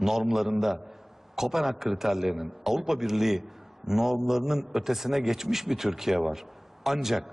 normlarında Kopenhag kriterlerinin Avrupa Birliği normlarının ötesine geçmiş bir Türkiye var. Ancak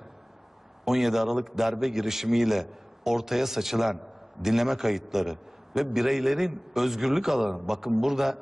17 Aralık darbe girişimiyle ortaya saçılan dinleme kayıtları ve bireylerin özgürlük alanı bakın burada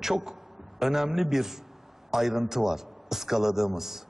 çok önemli bir ayrıntı var ıskaladığımız.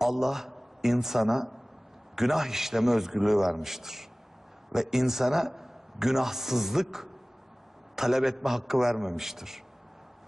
Allah insana günah işleme özgürlüğü vermiştir. Ve insana günahsızlık talep etme hakkı vermemiştir.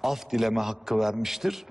Af dileme hakkı vermiştir.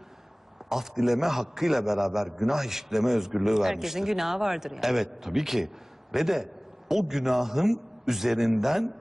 Af dileme hakkıyla beraber günah işleme özgürlüğü vermiştir. Herkesin günahı vardır yani. Evet tabii ki. Ve de o günahın üzerinden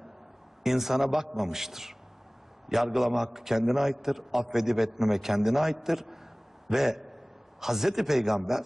insana bakmamıştır. Yargılama hakkı kendine aittir. Affedip etmeme kendine aittir. Ve Hazreti Peygamber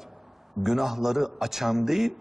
günahları açan değil,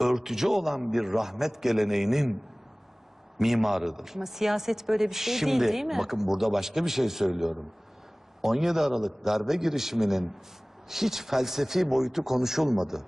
örtücü olan bir rahmet geleneğinin mimarıdır. Ama siyaset böyle bir şey Şimdi değil değil mi? bakın burada başka bir şey söylüyorum. 17 Aralık darbe girişiminin hiç felsefi boyutu konuşulmadı.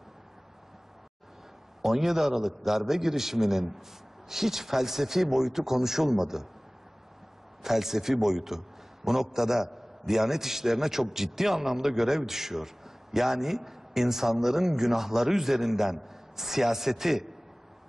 17 Aralık darbe girişiminin hiç felsefi boyutu konuşulmadı. Felsefi boyutu. Bu noktada Diyanet işlerine çok ciddi anlamda görev düşüyor. Yani insanların günahları üzerinden siyaseti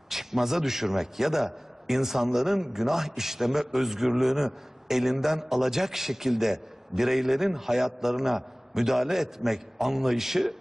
çıkmaza düşürmek ya da insanların günah işleme özgürlüğünü elinden alacak şekilde bireylerin hayatlarına müdahale etmek anlayışı,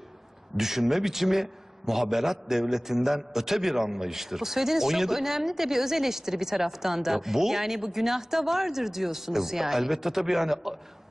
düşünme biçimi muhaberat devletinden öte bir anlayıştır. Bu söylediğiniz 17 çok önemli de bir öz eleştiri bir taraftan da. Ya bu- yani bu günahta vardır diyorsunuz E, yani. Elbette tabii yani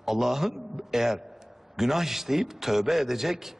Allah'ın eğer günah işleyip tövbe edecek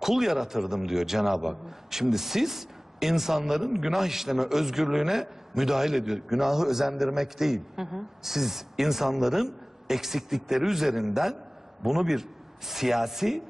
kul yaratırdım diyor Cenab-ı Hak. Şimdi siz insanların günah işleme özgürlüğüne müdahale ediyor. Günahı özendirmek değil. Siz insanların eksiklikleri üzerinden bunu bir siyasi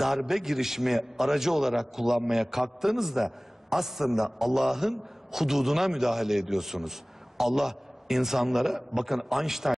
darbe girişimi aracı olarak kullanmaya kalktığınızda aslında Allah'ın hududuna müdahale ediyorsunuz. Allah insanlara bakın Einstein